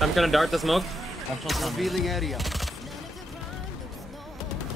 I'm gonna dart the smoke. Revealing area.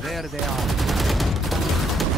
There they are.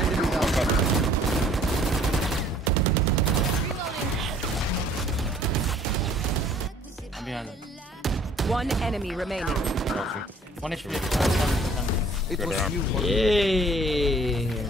Enemy down. I'm behind them. One enemy remaining. One HP. It was you. for- Yay! Get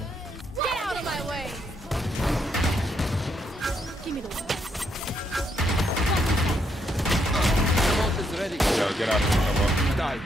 ready. Yo, get out come on.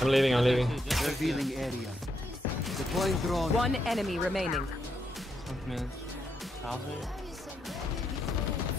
I'm leaving, I'm leaving. Revealing area. Deploying drone. One enemy remaining.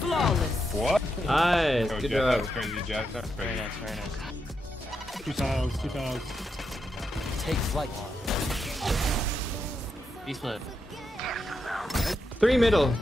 Flawless. What? Nice, Yo, good Jett, that job. was crazy, Jett. That was Very nice, very nice. Two tiles, two tiles. Take flight. B split. Three middle.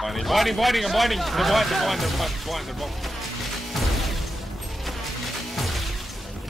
Blinding, blinding, blinding, I'm blinding. They're blind, they're blind, they're blind, they're blind, they're blind.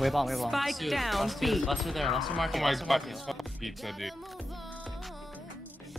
Way bomb, way bomb. Spike Two, down, last two, B. Last two there, last two market, Oh my god, market. fuck pizza, dude.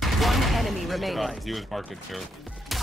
One enemy remaining. God, he was market too.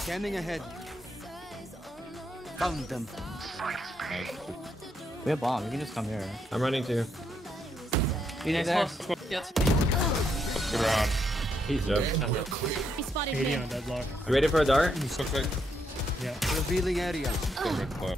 Scanning ahead. Found them. Nice. We have bomb, you can just come here. I'm running too. You next there. close. Yeah, Good round. He's up. He spotted me. on deadlock. You ready for a dart? Looks like Yeah. Revealing area. a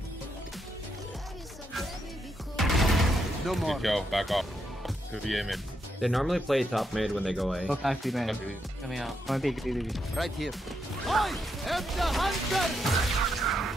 No more. Good kill, back off. Could be aiming. They normally play top mid when they go A. Look, I feed man. Coming out. One big, big, big. Right here. I am the hunter.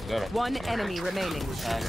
Is that a- One enemy remaining. Tag.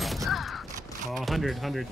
Oh, 100, 100.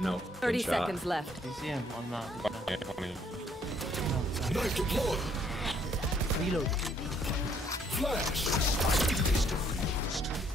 No. 30 shot. seconds left. You see him on the map. Yeah, 20. Reload.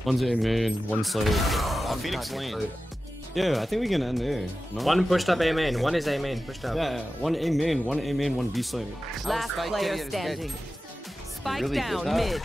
One's A main, one side. Uh, Phoenix Lane. Yeah, I think we can end there. No? One pushed up A main. One is A main. Pushed up. Yeah, one A main, one A main, one B side. Last player carrier is dead. standing. Spike really down mid.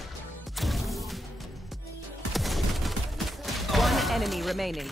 One enemy remaining.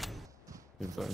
Good start,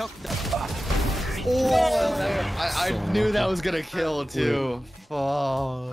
wow. Scanning ahead. Shock them. Oh. I, I knew that was gonna kill too. Oh.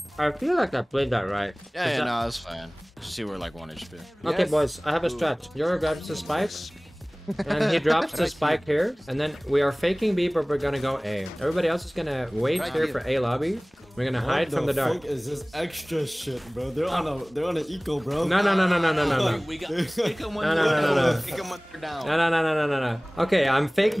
I feel like I played that right. Yeah, yeah, that- no, that's fine. Just see we're like one HP. Okay, Yes. boys, I have a strat. Yoru grabs the spikes, and he drops the spike here, and then we are faking B, but we're gonna go A. Everybody else is gonna wait Right here here. for A lobby. We're gonna hide from the dark. fuck is this extra shit, bro? They're on a they're on an eco, bro. No, no, no, no, no, no, no, no. We got pick him one No, no, no, no, no. Pick him one down. No, no, no, no, no, no, no. Okay, I'm fake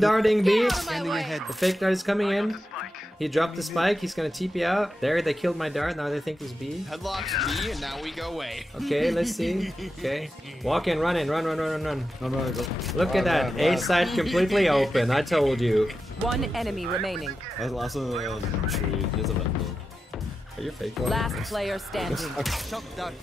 darting B. Out of my Scanning way! ahead. The fake dart is coming in. He dropped the spike. He's gonna TP out. There, they killed my dart. Now they think it's B. Headlocks B, and now we go away. Okay, let's see. Okay, walk in, run in, run, run, run, run, run. No, no, go. Look at that. A side completely open. I told you. One enemy remaining. That's last one um, tree. There's a vendor. Are you fake one? Last player standing. Shock dart.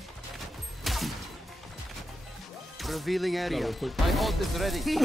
Revealing area. No. My ult is ready.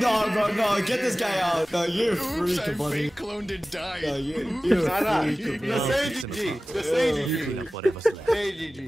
no, no, no, get this guy out. No, you're a Oops, I freak, buddy. fake cloned and died. No, you're, you're a freak, bro. Just say GG. Just say GG. Say GG.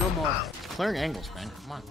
No more. Clearing angles, man. Come on.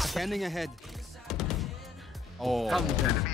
Scanning ahead. Oh. Found them.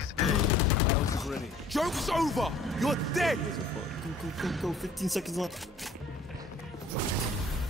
Joke's over! You're dead! Go, go, go, go. 15 seconds left.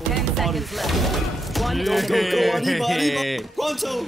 Ten seconds left. One Go, enemy. go, go. Arriba, arriba. Pronto.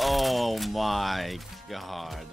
Oh my god.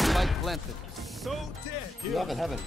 Spike planted. So dead! You have it, heaven.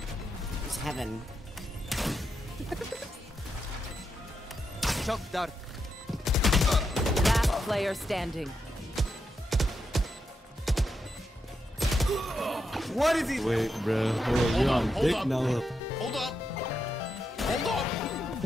It's heaven. Shock dart. Last player standing. What is he? Wait, bro. Hold on, you're on hold dick up. now. Hold up.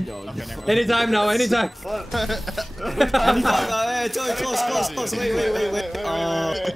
Hold up. Yo, Okay, never. Anytime now, anytime. Anytime, uh, hey, close, close, close, close. Wait, wait, wait, wait. Uh,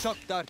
Shock dart.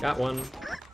Got one.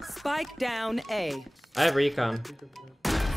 Spike down A. I have recon.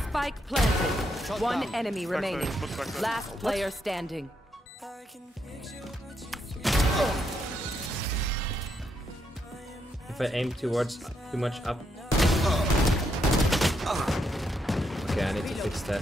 Spike planted. Shot One down. enemy remaining. Last player standing. If I aim towards too much up. Okay, I need to fix that.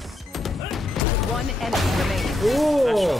One enemy remaining. Ooh,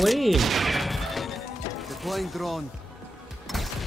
clean. Deploying drone.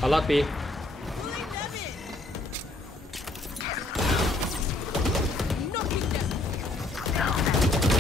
A lot B.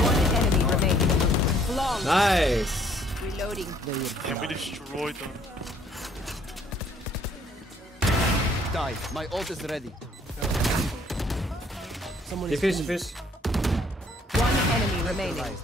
One enemy remaining. Flawless. Nice. Reloading. And we destroyed them. Die. My ult is ready. Someone is Defuse, cool. defuse. One enemy remaining.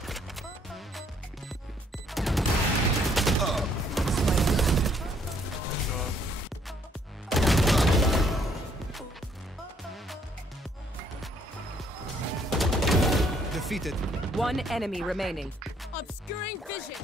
Defeated. One enemy remaining. Obscuring vision.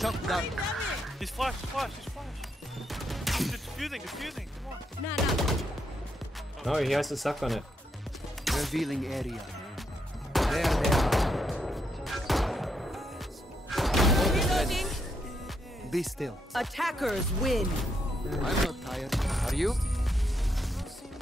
Chuck down. He's flash, he's flash, he's flash. He's defusing, defusing. Come on. Nah, nah. No, he has to suck on it. Revealing area. There they are. Reloading. Be still. Attackers win. I'm not tired. Are you?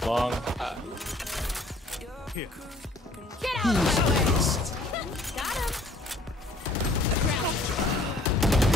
Long. Here. Get out of my way. Got him.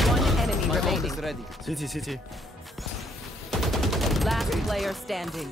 One enemy My remaining. is ready. CT, CT. Last player standing.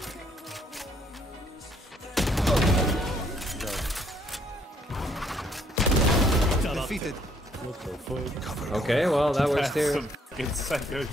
Defeated. Okay, well, that works too. It's so good.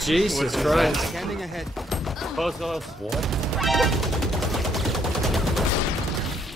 Jesus Christ. Scanning ahead. Close, close. What?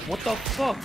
What the fuck?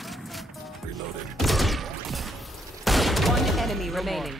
One enemy remaining.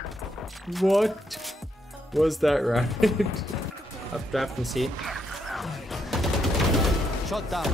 What was that right? Updraft and seat. Shot down.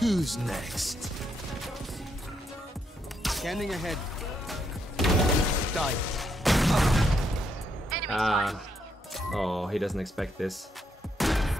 Who's next? Scanning ahead. Die. Ah. Oh, he doesn't expect this.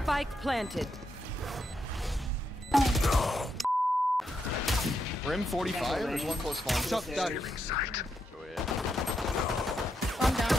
Spike planted. Rim 45. There's one close spawn. Shut down. Calm down.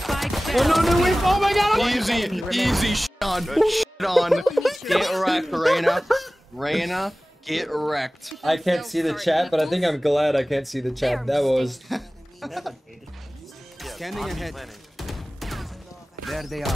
Spike down. Oh no, no, wait! Oh my god! Easy, easy shit on. Shit on. Get wrecked, Reyna. Reyna, get wrecked. I can't see the chat, but I think I'm glad I can't see the chat. That was. Scanning ahead. There they are.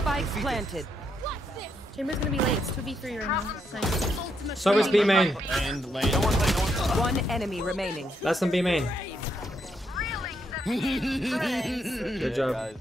Spike planted. Chamber's gonna be late. It's 2v3 right now. Nice. So is B main. Land, land. One enemy remaining. Less than B main. Good job.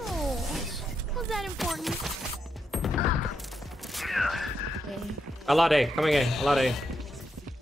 Oh, was that important? A lot A. Coming A. A lot A.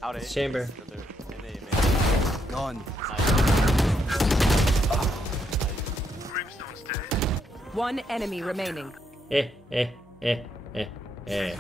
Out It's chamber. Gone. One enemy remaining. Eh, eh, eh, eh, eh.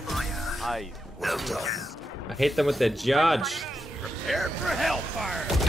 Nice. I hate them with the judge. Spike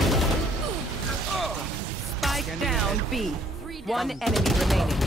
down B. One enemy remaining.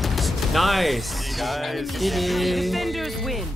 Nice. Guys. Defenders win.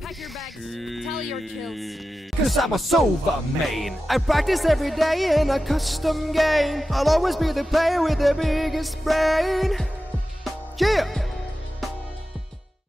Pack your bags. Tally your kills. Cause I'm a Sova main. I practice every day in a custom game. I'll always be the player with the biggest brain. Yeah!